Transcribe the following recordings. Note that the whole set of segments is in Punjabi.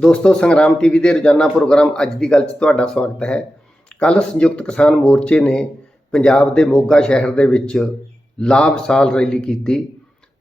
ਦੋਸਤੋ, ਸੰਗਰਾਮ ਟੀਵੀ ਦੇ ਰੋਜ਼ਾਨਾ ਪ੍ਰੋਗਰਾਮ ਅੱਜ ਦੀ ਗੱਲ 'ਚ ਤੁਹਾਡਾ ਸਵਾਗਤ ਹੈ। ਕੱਲ ਸੰਯੁਕਤ ਕਿਸਾਨ ਮੋਰਚੇ ਨੇ ਪੰਜਾਬ ਦੇ ਮੋਗਾ ਸ਼ਹਿਰ ਦੇ ਵਿੱਚ ਲਾਭ ਸਾਲ ਰੈਲੀ ਕੀਤੀ।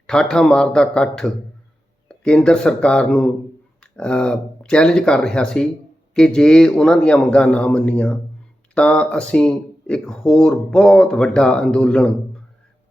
ਠਾਠਾ ਮਾਰਦਾ ਇਕੱਠ ਕੇਂਦਰ ਸਰਕਾਰ ਨੂੰ ਚੈਲੰਜ ਕਰ ਰਿਹਾ ਸੀ ਕਿ ਜੇ ਉਹਨਾਂ ਦੀਆਂ ਮੰਗਾਂ ਨਾ ਮੰਨੀਆਂ, ਤਾਂ ਅਸੀਂ ਇੱਕ ਹੋਰ ਬਹੁਤ ਵੱਡਾ ਅੰਦੋਲਨ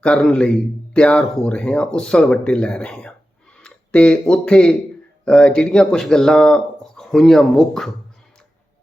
ਕਰਨ ਲਈ ਤਿਆਰ ਹੋ ਰਹੇ ਹਾਂ, ਉਸਲ ਵੱਟੇ ਲੈ ਰਹੇ ਹਾਂ। ਤੇ ਉੱਥੇ ਜਿਹੜੀਆਂ ਕੁਝ ਗੱਲਾਂ ਹੋਈਆਂ ਮੁੱਖ,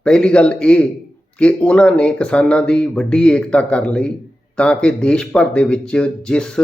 ਪਹਿਲੀ ਗੱਲ ਇਹ ਕਿ ਉਹਨਾਂ ਨੇ ਕਿਸਾਨਾਂ ਦੀ ਵੱਡੀ ਏਕਤਾ ਕਰ ਲਈ ਤਾਂ ਕਿ ਦੇਸ਼ ਭਰ ਦੇ ਵਿੱਚ ਜਿਸ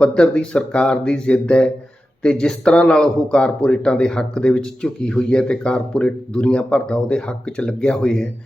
ਪੱਧਰ ਦੀ ਸਰਕਾਰ ਦੀ ਜ਼ਿੱਦ ਹੈ ਤੇ ਜਿਸ ਤਰ੍ਹਾਂ ਨਾਲ ਉਹ ਕਾਰਪੋਰੇਟਾਂ ਦੇ ਹੱਕ ਦੇ ਵਿੱਚ ਝੁਕੀ ਹੋਈ ਹੈ ਤੇ ਕਾਰਪੋਰੇਟ ਦੁਨੀਆ ਭਰ ਦਾ ਉਹਦੇ ਹੱਕ 'ਚ ਲੱਗਿਆ ਹੋਇਆ ਹੈ,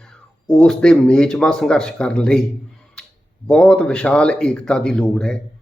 ਉਸ ਦੇ ਮੇਚਵਾਂ ਸੰਘਰਸ਼ ਕਰਨ ਲਈ ਬਹੁਤ ਵਿਸ਼ਾਲ ਏਕਤਾ ਦੀ ਲੋੜ ਹੈ,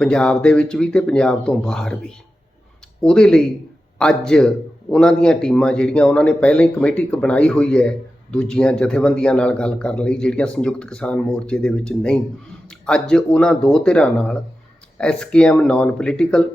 ਪੰਜਾਬ ਦੇ ਵਿੱਚ ਵੀ ਤੇ ਪੰਜਾਬ ਤੋਂ ਬਾਹਰ ਵੀ। ਉਹਦੇ ਲਈ ਅੱਜ ਉਹਨਾਂ ਦੀਆਂ ਟੀਮਾਂ ਜਿਹੜੀਆਂ ਉਹਨਾਂ ਨੇ ਪਹਿਲਾਂ ਹੀ ਕਮੇਟੀ ਇੱਕ ਬਣਾਈ ਹੋਈ ਹੈ, ਦੂਜੀਆਂ ਜਥੇਬੰਦੀਆਂ ਨਾਲ ਗੱਲ ਕਰਨ ਲਈ, ਜਿਹੜੀਆਂ ਸੰਯੁਕਤ ਕਿਸਾਨ ਮੋਰਚੇ ਦੇ ਵਿੱਚ ਨਹੀਂ। ਅੱਜ ਉਹਨਾਂ ਦੋ ਧਿਰਾਂ ਨਾਲ ਐਸਕੇਐਮ ਨਾਨ ਪੋਲੀਟੀਕਲ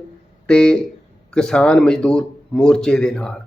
ਤੇ ਕਿਸਾਨ ਮਜ਼ਦੂਰ ਮੋਰਚੇ ਦੇ ਨਾਲ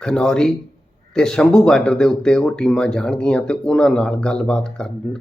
ਖਨੌਰੀ ਤੇ ਸ਼ੰਭੂ ਬਾਰਡਰ ਦੇ ਉੱਤੇ ਉਹ ਟੀਮਾਂ ਜਾਣਗੀਆਂ ਤੇ ਉਹਨਾਂ ਨਾਲ ਗੱਲਬਾਤ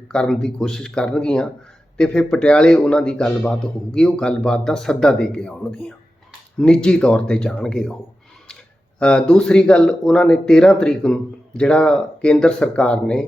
ਕਰਨ ਦੀ ਕੋਸ਼ਿਸ਼ ਕਰਨਗੀਆਂ ਤੇ ਫਿਰ ਪਟਿਆਲੇ ਉਹਨਾਂ ਦੀ ਗੱਲਬਾਤ ਹੋਊਗੀ, ਉਹ ਗੱਲਬਾਤ ਦਾ ਸੱਦਾ ਦੇ ਕੇ ਆਉਣਗੀਆਂ। ਨਿੱਜੀ ਤੌਰ ਤੇ ਜਾਣਗੇ ਉਹ। ਦੂਸਰੀ ਗੱਲ, ਉਹਨਾਂ ਨੇ 13 ਤਰੀਕ ਨੂੰ ਜਿਹੜਾ ਕੇਂਦਰ ਸਰਕਾਰ ਨੇ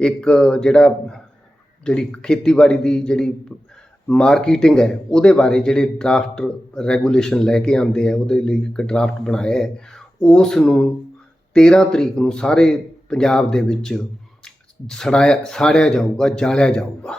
ਇੱਕ ਜਿਹੜਾ, ਜਿਹੜੀ ਖੇਤੀਬਾੜੀ ਦੀ ਜਿਹੜੀ ਮਾਰਕੀਟਿੰਗ ਹੈ, ਉਹਦੇ ਬਾਰੇ ਜਿਹੜੇ ਡਰਾਫਟ ਰੈਗੂਲੇਸ਼ਨ ਲੈ ਕੇ ਆਂਦੇ ਆ, ਉਹਦੇ ਲਈ ਇੱਕ ਡਰਾਫਟ ਬਣਾਇਆ ਹੈ, ਉਸ ਨੂੰ 13 ਤਰੀਕ ਨੂੰ ਸਾਰੇ ਪੰਜਾਬ ਦੇ ਵਿੱਚ ਸੜਾਇਆ, ਸਾੜਿਆ ਜਾਊਗਾ, ਜਾਲਿਆ ਜਾਊਗਾ।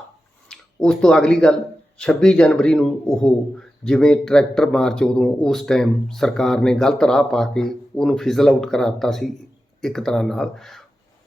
ਉਸ ਤੋਂ ਅਗਲੀ ਗੱਲ 26 ਜਨਵਰੀ ਨੂੰ ਉਹ ਜਿਵੇਂ ਟਰੈਕਟਰ ਮਾਰਚ ਉਦੋਂ ਉਸ ਟਾਈਮ ਸਰਕਾਰ ਨੇ ਗਲਤ ਰਾਹ ਪਾ ਕੇ ਉਹਨੂੰ ਫਿਜ਼ਲ ਆਊਟ ਕਰਾਤਾ ਸੀ ਇੱਕ ਤਰ੍ਹਾਂ ਨਾਲ,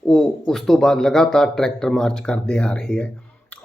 ਉਹ ਉਸ ਤੋਂ ਬਾਅਦ ਲਗਾਤਾਰ ਟਰੈਕਟਰ ਮਾਰਚ ਕਰਦੇ ਆ ਰਹੇ ਹੈ।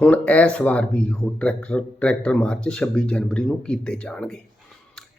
ਹੁਣ ਇਸ ਵਾਰ ਵੀ ਉਹ ਟਰੈਕਟਰ ਟਰੈਕਟਰ ਮਾਰਚ 26 ਜਨਵਰੀ ਨੂੰ ਕੀਤੇ ਜਾਣਗੇ।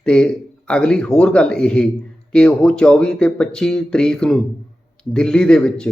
ਤੇ ਅਗਲੀ ਹੋਰ ਗੱਲ ਇਹ ਕਿ ਉਹ 24 ਤੇ 25 ਤਰੀਕ ਨੂੰ ਦਿੱਲੀ ਦੇ ਵਿੱਚ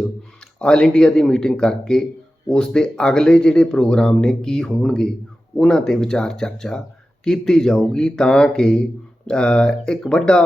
ਆਲ ਇੰਡੀਆ ਦੀ ਮੀਟਿੰਗ ਕਰਕੇ ਉਸ ਦੇ ਅਗਲੇ ਜਿਹੜੇ ਪ੍ਰੋਗਰਾਮ ਨੇ ਕੀ ਹੋਣਗੇ, ਉਹਨਾਂ ਤੇ ਵਿਚਾਰ ਚਰਚਾ ਕੀਤੀ ਜਾਊਗੀ ਤਾਂ ਕਿ ਇੱਕ ਵੱਡਾ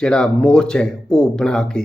ਜਿਹੜਾ ਮੋਰਚਾ ਹੈ, ਉਹ ਬਣਾ ਕੇ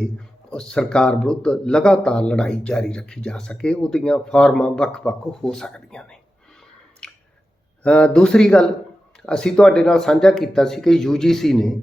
ਸਰਕਾਰ ਵਿਰੁੱਧ ਲਗਾਤਾਰ ਲੜਾਈ ਜਾਰੀ ਰੱਖੀ ਜਾ ਸਕੇ। ਉਹਦੀਆਂ ਫਾਰਮਾਂ ਵੱਖ-ਵੱਖ ਹੋ ਸਕਦੀਆਂ ਨੇ। ਦੂਸਰੀ ਗੱਲ, ਅਸੀਂ ਤੁਹਾਡੇ ਨਾਲ ਸਾਂਝਾ ਕੀਤਾ ਸੀ ਕਿ UGC ਨੇ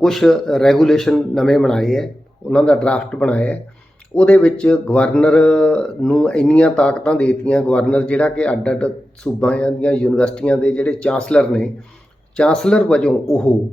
ਕੁਝ ਰੈਗੂਲੇਸ਼ਨ ਨਵੇਂ ਬਣਾਏ ਹੈ, ਉਹਨਾਂ ਦਾ ਡਰਾਫਟ ਬਣਾਇਆ ਹੈ। ਉਹਦੇ ਵਿੱਚ ਗਵਰਨਰ ਨੂੰ ਇੰਨੀਆਂ ਤਾਕਤਾਂ ਦੇਤੀਆਂ, ਗਵਰਨਰ ਜਿਹੜਾ ਕਿ ਅੱਡ ਅੱਡ ਸੂਬਾਂ ਦੀਆਂ ਯੂਨੀਵਰਸਿਟੀਆਂ ਦੇ ਜਿਹੜੇ ਚਾਂਸਲਰ ਨੇ, ਚਾਂਸਲਰ ਵਜੋਂ ਉਹ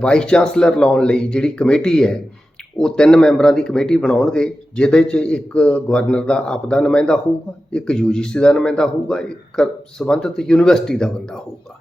ਵਾਈਸ ਚਾਂਸਲਰ ਲਾਉਣ ਲਈ ਜਿਹੜੀ ਕਮੇਟੀ ਹੈ, ਉਹ ਤਿੰਨ ਮੈਂਬਰਾਂ ਦੀ ਕਮੇਟੀ ਬਣਾਉਣਗੇ, ਜਿਹਦੇ 'ਚ ਇੱਕ ਗਵਰਨਰ ਦਾ ਆਪ ਦਾ ਨੁਮਾਇੰਦਾ ਹੋਊਗਾ, ਇੱਕ ਯੂਜੀਸੀ ਦਾ ਨੁਮਾਇੰਦਾ ਹੋਊਗਾ, ਇੱਕ ਸੰਬੰਧਿਤ ਯੂਨੀਵਰਸਿਟੀ ਦਾ ਬੰਦਾ ਹੋਊਗਾ।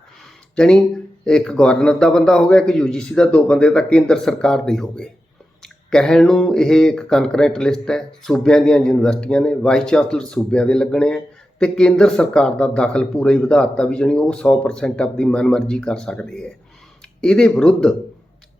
ਜਾਣੀ ਇੱਕ ਗਵਰਨਰ ਦਾ ਬੰਦਾ ਹੋ ਗਿਆ, ਇੱਕ ਯੂਜੀਸੀ ਦਾ ਦੋ ਬੰਦੇ ਤਾਂ ਕੇਂਦਰ ਸਰਕਾਰ ਦੇ ਹੋ ਗਏ ਕਹਿਣ ਨੂੰ ਇਹ ਇੱਕ ਕੰਕਰੈਂਟ ਲਿਸਟ ਹੈ। ਸੂਬਿਆਂ ਦੀਆਂ ਯੂਨੀਵਰਸਿਟੀਆਂ ਨੇ ਵਾਈਸ ਚਾਂਸਲਰ ਸੂਬਿਆਂ ਦੇ ਲੱਗਣੇ ਆ ਤੇ ਕੇਂਦਰ ਸਰਕਾਰ ਦਾ ਦਖਲ ਪੂਰਾ ਹੀ ਵਧਾਤਾ ਵੀ ਜਾਣੀ ਉਹ 100% ਆਪਣੀ ਮਨਮਰਜ਼ੀ ਕਰ ਸਕਦੇ ਹੈ। ਇਹਦੇ ਵਿਰੁੱਧ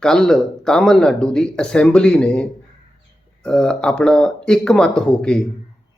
ਕੱਲ ਤਾਮਿਲਨਾਡੂ ਦੀ ਅਸੈਂਬਲੀ ਨੇ ਆਪਣਾ ਇੱਕ ਮਤ ਹੋ ਕੇ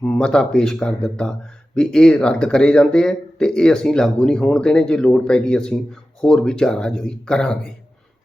ਮਤਾ ਪੇਸ਼ ਕਰ ਦਿੱਤਾ ਵੀ ਇਹ ਰੱਦ ਕਰੇ ਜਾਂਦੇ ਹੈ ਤੇ ਇਹ ਅਸੀਂ ਲਾਗੂ ਨਹੀਂ ਹੋਣ ਦੇਣੇ। ਜੇ ਲੋੜ ਪੈ ਗਈ ਅਸੀਂ ਹੋਰ ਵੀ ਚਾਰਾਜੋਈ ਕਰਾਂਗੇ।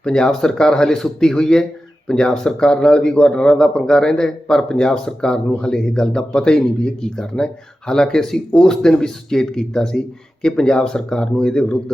ਪੰਜਾਬ ਸਰਕਾਰ ਹਲੇ ਸੁੱਤੀ ਹੋਈ ਹੈ। ਪੰਜਾਬ ਸਰਕਾਰ ਨਾਲ ਵੀ ਗਵਰਨਰਾਂ ਦਾ ਪੰਗਾ ਰਹਿੰਦਾ ਪਰ ਪੰਜਾਬ ਸਰਕਾਰ ਨੂੰ ਹਲੇ ਇਹ ਗੱਲ ਦਾ ਪਤਾ ਹੀ ਨਹੀਂ ਵੀ ਇਹ ਕੀ ਕਰਨਾ ਹੈ। ਹਾਲਾਂਕਿ ਅਸੀਂ ਉਸ ਦਿਨ ਵੀ ਸੁਚੇਤ ਕੀਤਾ ਸੀ ਕਿ ਪੰਜਾਬ ਸਰਕਾਰ ਨੂੰ ਇਹਦੇ ਵਿਰੁੱਧ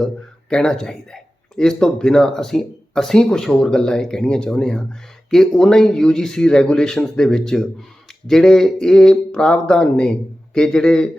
ਕਹਿਣਾ ਚਾਹੀਦਾ ਹੈ। ਇਸ ਤੋਂ ਬਿਨਾ ਅਸੀਂ ਅਸੀਂ ਕੁਝ ਹੋਰ ਗੱਲਾਂ ਇਹ ਕਹਿਣੀਆਂ ਚਾਹੁੰਦੇ ਹਾਂ ਕਿ ਉਹਨਾਂ ਹੀ UGC ਰੈਗੂਲੇਸ਼ਨਸ ਦੇ ਵਿੱਚ ਜਿਹੜੇ ਇਹ ਪ੍ਰਾਵਧਾਨ ਨੇ ਕਿ ਜਿਹੜੇ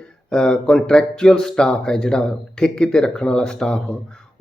ਕੰਟਰੈਕਚੁਅਲ ਸਟਾਫ ਹੈ, ਜਿਹੜਾ ਠੇਕੇ ਤੇ ਰੱਖਣ ਵਾਲਾ ਸਟਾਫ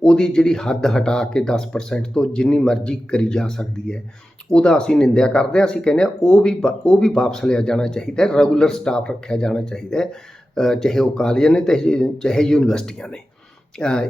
ਉਹਦੀ ਜਿਹੜੀ ਹੱਦ ਹਟਾ ਕੇ 10% ਤੋਂ ਜਿੰਨੀ ਮਰਜ਼ੀ ਕਰੀ ਜਾ ਸਕਦੀ ਹੈ, ਉਹਦਾ ਅਸੀਂ ਨਿੰਦਿਆ ਕਰਦੇ ਹਾਂ, ਅਸੀਂ ਕਹਿੰਦੇ ਹਾਂ ਉਹ ਵੀ ਉਹ ਵੀ ਵਾਪਸ ਲਿਆ ਜਾਣਾ ਚਾਹੀਦਾ ਹੈ ਰੈਗੂਲਰ ਸਟਾਫ ਰੱਖਿਆ ਜਾਣਾ ਚਾਹੀਦਾ ਹੈ ਚਾਹੇ ਉਹ ਕਾਲਜ ਨੇ ਤੇ ਚਾਹੇ ਯੂਨੀਵਰਸਿਟੀਆਂ ਨੇ।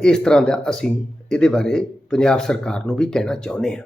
ਇਸ ਤਰ੍ਹਾਂ ਦਾ ਅਸੀਂ ਇਹਦੇ ਬਾਰੇ ਪੰਜਾਬ ਸਰਕਾਰ ਨੂੰ ਵੀ ਕਹਿਣਾ ਚਾਹੁੰਦੇ ਹਾਂ।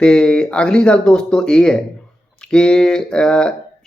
ਤੇ ਅਗਲੀ ਗੱਲ ਦੋਸਤੋ ਇਹ ਹੈ ਕਿ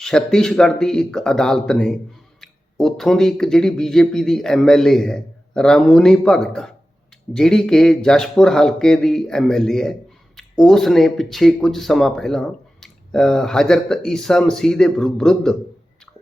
ਛੱਤੀਸਗੜ੍ਹ ਦੀ ਇੱਕ ਅਦਾਲਤ ਨੇ, ਉੱਥੋਂ ਦੀ ਇੱਕ ਜਿਹੜੀ ਬੀਜੇਪੀ ਦੀ ਐਮਐਲਏ ਹੈ, ਰਾਮੂਨੀ ਭਗਤ ਜਿਹੜੀ ਕਿ ਜਸ਼ਪੁਰ ਹਲਕੇ ਦੀ ਐਮਐਲਏ ਹੈ ਉਸ ਨੇ ਪਿੱਛੇ ਕੁਝ ਸਮਾਂ ਪਹਿਲਾਂ ਹਜ਼ਰਤ ਈਸਾ ਮਸੀਹ ਦੇ ਵਿਰੁੱਧ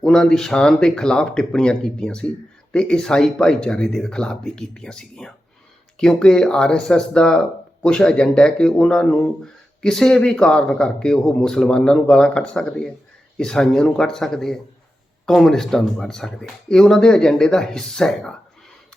ਉਹਨਾਂ ਦੀ ਸ਼ਾਨ ਦੇ ਖਿਲਾਫ ਟਿੱਪਣੀਆਂ ਕੀਤੀਆਂ ਸੀ ਤੇ ਈਸਾਈ ਭਾਈਚਾਰੇ ਦੇ ਖਿਲਾਫ ਵੀ ਕੀਤੀਆਂ ਸੀਗੀਆਂ। ਕਿਉਂਕਿ ਆਰਐਸਐਸ ਦਾ ਕੁਝ ਏਜੰਡਾ ਹੈ ਕਿ ਉਹਨਾਂ ਨੂੰ ਕਿਸੇ ਵੀ ਕਾਰਨ ਕਰਕੇ ਉਹ ਮੁਸਲਮਾਨਾਂ ਨੂੰ ਗਾਲਾਂ ਕੱਢ ਸਕਦੇ ਆ ਈਸਾਈਆਂ ਨੂੰ ਕੱਢ ਸਕਦੇ ਆ ਕਮਿਊਨਿਸਟਾਂ ਨੂੰ ਕੱਢ ਸਕਦੇ ਇਹ ਉਹਨਾਂ ਦੇ ਏਜੰਡੇ ਦਾ ਹਿੱਸਾ ਹੈਗਾ।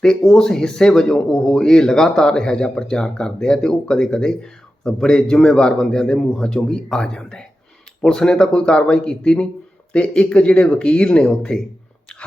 ਤੇ ਉਸ ਹਿੱਸੇ ਵਜੋਂ ਉਹ ਇਹ ਲਗਾਤਾਰ ਇਹੋ ਜਿਹਾ ਪ੍ਰਚਾਰ ਕਰਦੇ ਆ ਤੇ ਉਹ ਕਦੇ-ਕਦੇ ਬੜੇ ਜ਼ਿੰਮੇਵਾਰ ਬੰਦਿਆਂ ਦੇ ਮੂੰਹਾਂ ਚੋਂ ਵੀ ਆ ਜਾਂਦਾ ਹੈ। ਪੁਲਿਸ ਨੇ ਤਾਂ ਕੋਈ ਕਾਰਵਾਈ ਕੀਤੀ ਨਹੀਂ ਤੇ ਇੱਕ ਜਿਹੜੇ ਵਕੀਲ ਨੇ ਉੱਥੇ,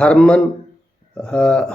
ਹਰਮਨ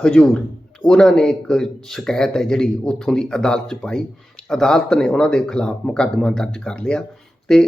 ਹਜੂਰ, ਉਹਨਾਂ ਨੇ ਇੱਕ ਸ਼ਿਕਾਇਤ ਹੈ ਜਿਹੜੀ ਉੱਥੋਂ ਦੀ ਅਦਾਲਤ 'ਚ ਪਾਈ। ਅਦਾਲਤ ਨੇ ਉਹਨਾਂ ਦੇ ਖਿਲਾਫ ਮੁਕੱਦਮਾ ਦਰਜ ਕਰ ਲਿਆ ਤੇ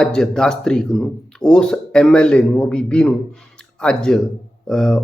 ਅੱਜ 10 ਤਰੀਕ ਨੂੰ ਉਸ ਐਮਐਲਏ ਨੂੰ, ਉਹ ਬੀਬੀ ਨੂੰ ਅੱਜ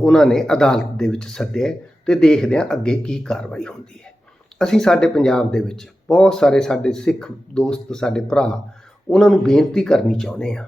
ਉਹਨਾਂ ਨੇ ਅਦਾਲਤ ਦੇ ਵਿੱਚ ਸੱਦਿਆ ਤੇ ਦੇਖਦੇ ਹਾਂ ਅੱਗੇ ਕੀ ਕਾਰਵਾਈ ਹੁੰਦੀ ਹੈ। ਅਸੀਂ ਸਾਡੇ ਪੰਜਾਬ ਦੇ ਵਿੱਚ ਬਹੁਤ ਸਾਰੇ ਸਾਡੇ ਸਿੱਖ ਦੋਸਤ ਸਾਡੇ ਭਰਾ ਉਹਨਾਂ ਨੂੰ ਬੇਨਤੀ ਕਰਨੀ ਚਾਹੁੰਦੇ ਆ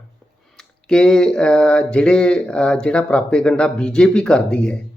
ਕਿ ਅ, ਜਿਹੜੇ ਅ, ਜਿਹੜਾ ਪ੍ਰਾਪੇਗੰਡਾ ਬੀਜੇਪੀ ਕਰਦੀ ਹੈ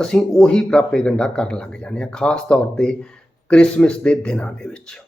ਅਸੀਂ ਉਹੀ ਪ੍ਰਾਪੇਗੰਡਾ ਕਰਨ ਲੱਗ ਜਾਂਦੇ ਆ ਖਾਸ ਤੌਰ ਤੇ ਕ੍ਰਿਸਮਸ ਦੇ ਦਿਨਾਂ ਦੇ ਵਿੱਚ।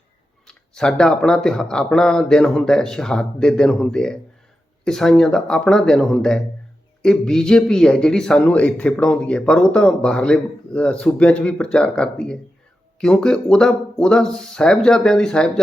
ਸਾਡਾ ਆਪਣਾ ਤੇ ਆਪਣਾ ਦਿਨ ਹੁੰਦਾ ਹੈ ਸ਼ਹਾਦਤ ਦੇ ਦਿਨ ਹੁੰਦੇ ਹੈ ਈਸਾਈਆਂ ਦਾ ਆਪਣਾ ਦਿਨ ਹੁੰਦਾ ਹੈ ਇਹ ਬੀਜੇਪੀ ਹੈ ਜਿਹੜੀ ਸਾਨੂੰ ਇੱਥੇ ਪੜਾਉਂਦੀ ਹੈ, ਪਰ ਉਹ ਤਾਂ ਬਾਹਰਲੇ ਸੂਬਿਆਂ 'ਚ ਵੀ ਪ੍ਰਚਾਰ ਕਰਦੀ ਹੈ। ਕਿਉਂਕਿ ਉਹਦਾ ਉਹਦਾ ਸਾਹਿਬਜ਼ਾਦਿਆਂ ਦੀ ਸਾਹਿਬ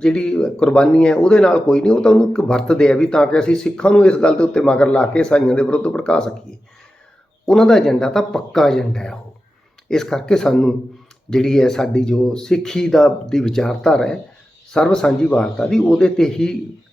ਜਿਹੜੀ ਕੁਰਬਾਨੀ ਹੈ, ਉਹਦੇ ਨਾਲ ਕੋਈ ਨਹੀਂ, ਉਹ ਤਾਂ ਉਹਨੂੰ ਇੱਕ ਵਰਤਦੇ ਆ ਵੀ ਤਾਂ ਕਿ ਅਸੀਂ ਸਿੱਖਾਂ ਨੂੰ ਇਸ ਗੱਲ ਦੇ ਉੱਤੇ ਮਗਰ ਲਾ ਕੇ ਈਸਾਈਆਂ ਦੇ ਵਿਰੁੱਧ ਭੜਕਾ ਸਕੀਏ। ਉਹਨਾਂ ਦਾ ਏਜੰਡਾ ਤਾਂ ਪੱਕਾ ਏਜੰਡਾ ਹੈ ਉਹ। ਇਸ ਕਰਕੇ ਸਾਨੂੰ ਜਿਹੜੀ ਹੈ ਸਾਡੀ ਜੋ ਸਿੱਖੀ ਦਾ, ਦੀ ਵਿਚਾਰਧਾਰਾ ਹੈ ਸਰਵ ਸਾਂਝੀ ਵਾਰਤਾ ਦੀ ਉਹਦੇ ਤੇ ਹੀ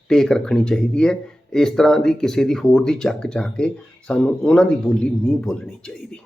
ਟੇਕ ਰੱਖਣੀ ਚਾਹੀਦੀ ਹੈ। ਇਸ ਤਰ੍ਹਾਂ ਦੀ ਕਿਸੇ ਦੀ ਹੋਰ ਦੀ ਚੱਕ ਚਾ ਕੇ ਸਾਨੂੰ ਉਹਨਾਂ ਦੀ ਬੋਲੀ ਨਹੀਂ ਬੋਲਣੀ ਚਾਹੀਦੀ।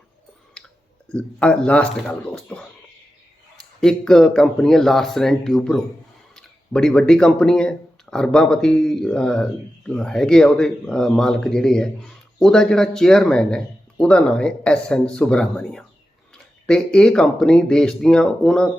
ਲਾਸਟ ਗੱਲ ਦੋਸਤੋ, ਇੱਕ ਕੰਪਨੀ ਹੈ ਲਾਰਸਨ ਐਂਡ ਟਿਊਬਰੋ ਬੜੀ ਵੱਡੀ ਕੰਪਨੀ ਹੈ ਅਰਬਾਪਤੀ ਹੈਗੇ ਆ ਉਹਦੇ ਮਾਲਕ ਜਿਹੜੇ ਹੈ, ਉਹਦਾ ਜਿਹੜਾ ਚੇਅਰਮੈਨ ਹੈ, ਉਹਦਾ ਨਾਮ ਹੈ ਐਸ ਐਨ ਸੁਬਰਾਮਨੀਅਮ ਤੇ ਇਹ ਕੰਪਨੀ ਦੇਸ਼ ਦੀਆਂ ਉਹਨਾਂ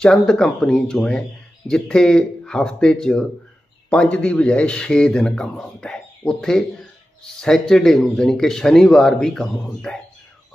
ਚੰਦ ਕੰਪਨੀ ਚੋਂ ਹੈ, ਜਿੱਥੇ ਹਫ਼ਤੇ 'ਚ 5 ਦੀ ਬਜਾਏ 6 ਦਿਨ ਕੰਮ ਹੁੰਦਾ ਹੈ। ਉੱਥੇ ਸੈਚਰਡੇ ਨੂੰ ਜਾਣੀ ਕਿ ਸ਼ਨੀਵਾਰ ਵੀ ਕੰਮ ਹੁੰਦਾ ਹੈ।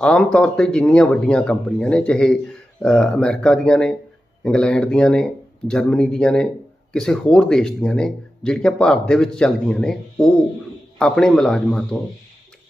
ਆਮ ਤੌਰ ਤੇ ਜਿੰਨੀਆਂ ਵੱਡੀਆਂ ਕੰਪਨੀਆਂ ਨੇ ਚਾਹੇ ਅ, ਅਮਰੀਕਾ ਦੀਆਂ ਨੇ ਇੰਗਲੈਂਡ ਦੀਆਂ ਨੇ ਜਰਮਨੀ ਦੀਆਂ ਨੇ ਕਿਸੇ ਹੋਰ ਦੇਸ਼ ਦੀਆਂ ਨੇ ਜਿਹੜੀਆਂ ਭਾਰਤ ਦੇ ਵਿੱਚ ਚੱਲਦੀਆਂ ਨੇ ਉਹ ਆਪਣੇ ਮੁਲਾਜ਼ਮਾਂ ਤੋਂ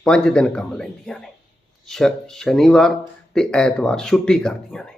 5 ਦਿਨ ਕੰਮ ਲੈਂਦੀਆਂ ਨੇ। ਸ਼ਨੀਵਾਰ ਤੇ ਐਤਵਾਰ ਛੁੱਟੀ ਕਰਦੀਆਂ ਨੇ।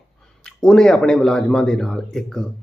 ਉਹਨੇ ਆਪਣੇ ਮੁਲਾਜ਼ਮਾਂ ਦੇ ਨਾਲ ਇੱਕ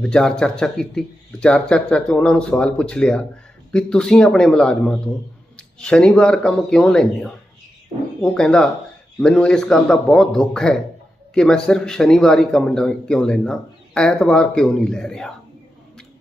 ਵਿਚਾਰ ਚਰਚਾ ਕੀਤੀ। ਵਿਚਾਰ ਚਰਚਾ 'ਚ ਉਹਨਾਂ ਨੂੰ ਸਵਾਲ ਪੁੱਛ ਲਿਆ ਵੀ ਤੁਸੀਂ ਆਪਣੇ ਮੁਲਾਜ਼ਮਾਂ ਤੋਂ ਸ਼ਨੀਵਾਰ ਕੰਮ ਕਿਉਂ ਲੈਂਦੇ ਹੋ? ਉਹ ਕਹਿੰਦਾ, ਮੈਨੂੰ ਇਸ ਗੱਲ ਦਾ ਬਹੁਤ ਦੁੱਖ ਹੈ ਕਿ ਮੈਂ ਸਿਰਫ ਸ਼ਨੀਵਾਰ ਹੀ ਕੰਮ ਡ- ਕਿਉਂ ਲੈਣਾ ਐਤਵਾਰ ਕਿਉਂ ਨਹੀਂ ਲੈ ਰਿਹਾ?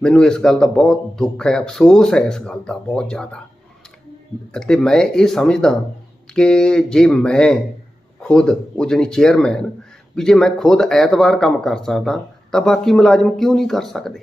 ਮੈਨੂੰ ਇਸ ਗੱਲ ਦਾ ਬਹੁਤ ਦੁੱਖ ਹੈ, ਅਫਸੋਸ ਹੈ ਇਸ ਗੱਲ ਦਾ ਬਹੁਤ ਜ਼ਿਆਦਾ। ਅਤੇ ਮੈਂ ਇਹ ਸਮਝਦਾ ਕਿ ਜੇ ਮੈਂ ਖੁਦ, ਉਹ ਜਣੀ ਚੇਅਰਮੈਨ ਵੀ ਜੇ ਮੈਂ ਖੁਦ ਐਤਵਾਰ ਕੰਮ ਕਰ ਸਕਦਾ ਤਾਂ ਬਾਕੀ ਮੁਲਾਜ਼ਮ ਕਿਉਂ ਨਹੀਂ ਕਰ ਸਕਦੇ?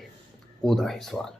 ਉਹਦਾ ਇਹ ਸਵਾਲ।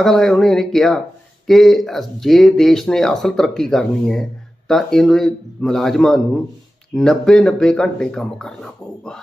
ਅਗਲਾ ਉਹਨੇ ਇਹਨੇ ਕਿਹਾ ਕਿ ਜੇ ਦੇਸ਼ ਨੇ ਅਸਲ ਤਰੱਕੀ ਕਰਨੀ ਹੈ ਤਾਂ ਇਹਨੂੰ ਮੁਲਾਜ਼ਮਾਂ ਨੂੰ 90 90 ਘੰਟੇ ਕੰਮ ਕਰਨਾ ਪਊਗਾ।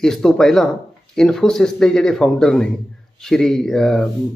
ਇਸ ਤੋਂ ਪਹਿਲਾਂ ਇਨਫੋਸਿਸ ਦੇ ਜਿਹੜੇ ਫਾਊਂਡਰ ਨੇ ਸ਼੍ਰੀ ਅਹ,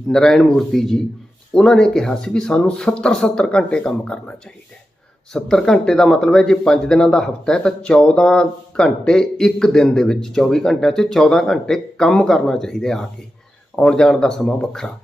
ਨਰਾਇਣ ਮੂਰਤੀ ਜੀ ਉਹਨਾਂ ਨੇ ਕਿਹਾ ਸੀ ਵੀ ਸਾਨੂੰ 70 70 ਘੰਟੇ ਕੰਮ ਕਰਨਾ ਚਾਹੀਦਾ 70 ਘੰਟੇ ਦਾ ਮਤਲਬ ਹੈ ਜੇ 5 ਦਿਨਾਂ ਦਾ ਹਫਤਾ ਹੈ ਤਾਂ 14 ਘੰਟੇ ਇੱਕ ਦਿਨ ਦੇ ਵਿੱਚ 24 ਘੰਟਿਆਂ 'ਚ 14 ਘੰਟੇ ਕੰਮ ਕਰਨਾ ਚਾਹੀਦਾ ਆ ਕੇ, ਆਉਣ ਜਾਣ ਦਾ ਸਮਾਂ ਵੱਖਰਾ।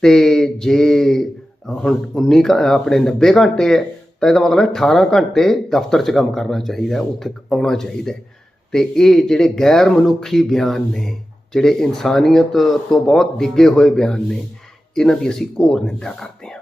ਤੇ ਜੇ ਹੁਣ 19 ਘੰ- ਆਪਣੇ 90 ਘੰਟੇ ਹੈ, ਤਾਂ ਇਹਦਾ ਮਤਲਬ ਹੈ 18 ਘੰਟੇ ਦਫ਼ਤਰ 'ਚ ਕੰਮ ਕਰਨਾ ਚਾਹੀਦਾ ਉੱਥੇ ਆਉਣਾ ਚਾਹੀਦਾ ਹੈ। ਤੇ ਇਹ ਜਿਹੜੇ ਗੈਰ ਮਨੁੱਖੀ ਬਿਆਨ ਨੇ, ਜਿਹੜੇ ਇਨਸਾਨੀਅਤ ਤੋਂ ਬਹੁਤ ਡਿੱਗੇ ਹੋਏ ਬਿਆਨ ਨੇ, ਇਹਨਾਂ ਦੀ ਅਸੀਂ ਘੋਰ ਨਿੰਦਾ ਕਰਦੇ ਹਾਂ।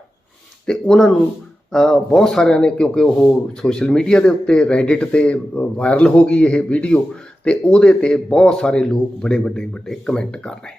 ਤੇ ਉਹਨਾਂ ਨੂੰ ਬਹੁਤ ਸਾਰਿਆਂ ਨੇ, ਕਿਉਂਕਿ ਉਹ ਸੋਸ਼ਲ ਮੀਡੀਆ ਦੇ ਉੱਤੇ ਰੈਡਿਟ ਤੇ ਵਾਇਰਲ ਹੋ ਗਈ ਇਹ ਵੀਡੀਓ ਤੇ ਉਹਦੇ ਤੇ ਬਹੁਤ ਸਾਰੇ ਲੋਕ ਬੜੇ ਵੱਡੇ ਵੱਡੇ ਕਮੈਂਟ ਕਰ ਰਹੇ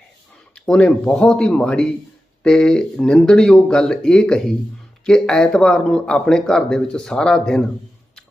ਉਹਨੇ ਬਹੁਤ ਹੀ ਮਾੜੀ ਤੇ ਨਿੰਦਣਯੋਗ ਗੱਲ ਇਹ ਕਹੀ ਕਿ ਐਤਵਾਰ ਨੂੰ ਆਪਣੇ ਘਰ ਦੇ ਵਿੱਚ ਸਾਰਾ ਦਿਨ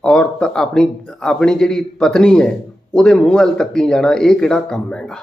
ਔਰਤ ਆਪਣੀ ਆਪਣੀ ਜਿਹੜੀ ਪਤਨੀ ਹੈ, ਉਹਦੇ ਮੂੰਹ ਵੱਲ ਤੱਕੀ ਜਾਣਾ, ਇਹ ਕਿਹੜਾ ਕੰਮ ਹੈਗਾ?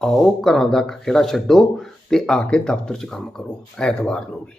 ਆਓ ਘਰਾਂ ਦਾ ਖੇੜਾ ਛੱਡੋ ਤੇ ਆ ਕੇ ਦਫ਼ਤਰ 'ਚ ਕੰਮ ਕਰੋ ਐਤਵਾਰ ਨੂੰ ਵੀ।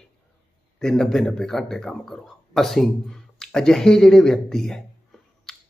ਤੇ 90 90 ਘੰਟੇ ਕੰਮ ਕਰੋ। ਅਸੀਂ ਅਜਿਹੇ ਜਿਹੜੇ ਵਿਅਕਤੀ ਹੈ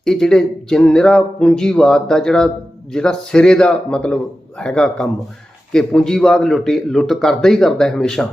ਇਹ ਜਿਹੜੇ ਜਿੰਨਰਾ ਪੂੰਜੀਵਾਦ ਦਾ ਜਿਹੜਾ ਜਿਹੜਾ ਸਿਰੇ ਦਾ ਮਤਲਬ ਹੈਗਾ ਕੰਮ, ਕਿ ਪੂੰਜੀਵਾਦ ਲੁੱਟੇ, ਲੁੱਟ ਕਰਦਾ ਹੀ ਕਰਦਾ ਹੈ ਹਮੇਸ਼ਾ,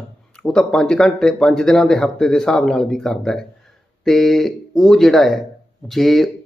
ਉਹ ਤਾਂ 5 ਘੰਟੇ 5 ਦਿਨਾਂ ਦੇ ਹਫ਼ਤੇ ਦੇ ਹਿਸਾਬ ਨਾਲ ਵੀ ਕਰਦਾ ਹੈ। ਤੇ ਉਹ ਜਿਹੜਾ ਹੈ, ਜੇ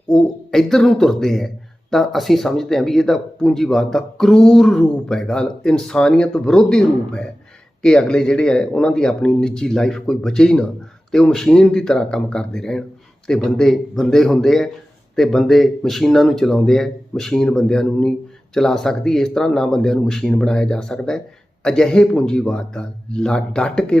ਉਹ ਇੱਧਰ ਨੂੰ ਤੁਰਦੇ ਹੈ ਤਾਂ ਅਸੀਂ ਸਮਝਦੇ ਹਾਂ ਵੀ ਇਹਦਾ ਪੂੰਜੀਵਾਦ ਦਾ ਕਰੂਰ ਰੂਪ ਹੈਗਾ, ਇਨਸਾਨੀਅਤ ਵਿਰੋਧੀ ਰੂਪ ਹੈ। ਕਿ ਅਗਲੇ ਜਿਹੜੇ ਹੈ ਉਹਨਾਂ ਦੀ ਆਪਣੀ ਨਿੱਜੀ ਲਾਈਫ ਕੋਈ ਬਚੇ ਹੀ ਨਾ, ਤੇ ਉਹ ਮਸ਼ੀਨ ਦੀ ਤਰ੍ਹਾਂ ਕੰਮ ਕਰਦੇ ਰਹਿਣ। ਤੇ ਬੰਦੇ ਬੰਦੇ ਹੁੰਦੇ ਹੈ ਤੇ ਬੰਦੇ ਮਸ਼ੀਨਾਂ ਨੂੰ ਚਲਾਉਂਦੇ ਹੈ ਮਸ਼ੀਨ ਬੰਦਿਆਂ ਨੂੰ ਨਹੀਂ ਚਲਾ ਸਕਦੀ, ਇਸ ਤਰ੍ਹਾਂ ਨਾ ਬੰਦਿਆਂ ਨੂੰ ਮਸ਼ੀਨ ਬਣਾਇਆ ਜਾ ਸਕਦਾ ਹੈ। ਅਜਿਹੇ ਪੂੰਜੀਵਾਦ ਦਾ ਲਾ- ਡਟ ਕੇ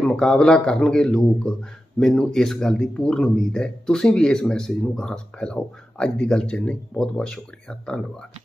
ਮੁਕਾਬਲਾ ਕਰਨਗੇ ਲੋਕ, ਮੈਨੂੰ ਇਸ ਗੱਲ ਦੀ ਪੂਰਨ ਉਮੀਦ ਹੈ। ਤੁਸੀਂ ਵੀ ਇਸ ਮੈਸੇਜ ਨੂੰ ਗਾਹਾਂ ਫੈਲਾਓ। ਅੱਜ ਦੀ ਗੱਲ ਚ ਬਹੁਤ ਬਹੁਤ ਸ਼ੁਕਰੀਆ। ਧੰਨਵਾਦ।